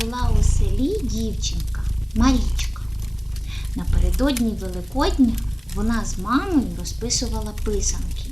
була у селі дівчинка Марічка. Напередодні Великодня вона з мамою розписувала писанки.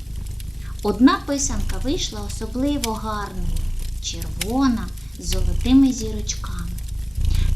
Одна писанка вийшла особливо гарною, червона, з золотими зірочками.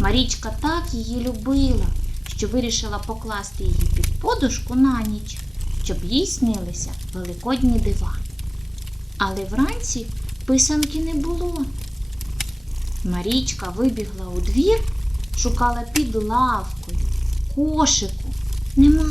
Марічка так її любила, що вирішила покласти її під подушку на ніч, щоб їй снилися великодні дива. Але вранці писанки не було. Марічка вибігла у двір, шукала під лавкою, кошику. Нема.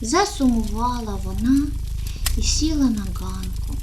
Засумувала вона і сіла на ганку.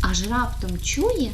Аж раптом чує,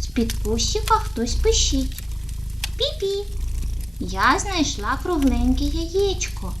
з-під кущика хтось пищить. Пі-пі. Я знайшла кругленьке яєчко.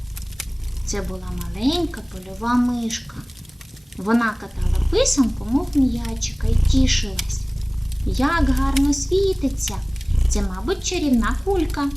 Це була маленька польова мишка. Вона катала писанку, мов м'ячика, і тішилась. Як гарно світиться. Це, мабуть, чарівна кулька.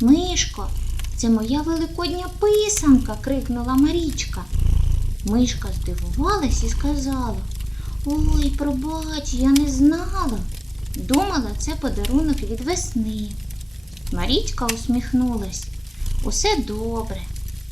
Мишко, це моя великодня писанка, крикнула Марічка. Мишка здивувалась і сказала Ой, пробач, я не знала. Думала, це подарунок від весни. Марічка усміхнулась. Усе добре.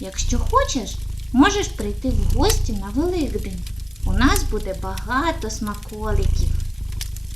Якщо хочеш, можеш прийти в гості на Великдень. У нас буде багато смаколиків.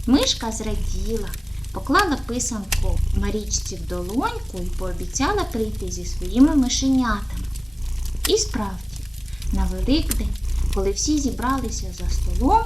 Мишка зраділа, поклала писанку Марічці в долоньку і пообіцяла прийти зі своїми мишенятами. І справді, на Великдень, коли всі зібралися за столом,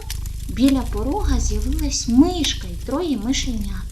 біля порога з'явилась мишка і троє мишенят.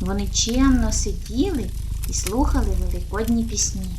Вони чемно сиділи і слухали великодні пісні.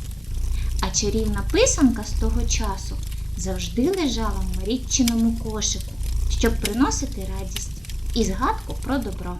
А чарівна писанка з того часу завжди лежала в Маріччиному кошику, щоб приносити радість і згадку про добро.